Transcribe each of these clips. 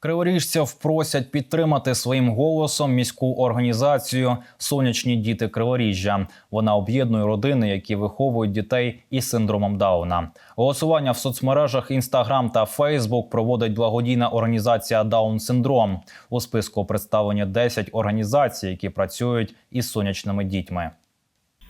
Криворіжців просять підтримати своїм голосом міську організацію Сонячні діти Криворіжжя. Вона об'єднує родини, які виховують дітей із синдромом Дауна. Голосування в соцмережах Instagram та Facebook проводить благодійна організація Даун Синдром. У списку представлені 10 організацій, які працюють із сонячними дітьми.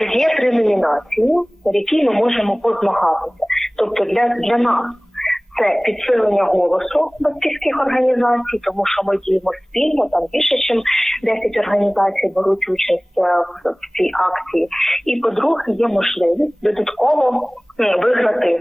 Є три номінації, в які ми можемо позмагатися. Тобто для, для нас підсилення голосу батьківських організацій, тому що ми діємо спільно, там більше ніж 10 організацій беруть участь е, в, цій акції. І по-друге, є можливість додатково виграти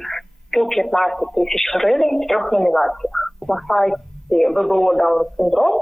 по 15 тисяч гривень в трьох номінаціях на сайті ВБО Даун Синдром.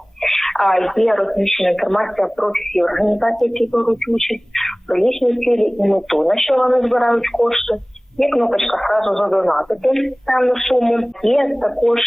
Є розміщена інформація про всі організації, які беруть участь, про їхні цілі і мету, на що вони збирають кошти. Є кнопочка сразу задонатити певну суму. Є також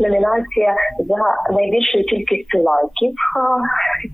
номінація за найбільшу кількість лайків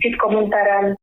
під коментарем.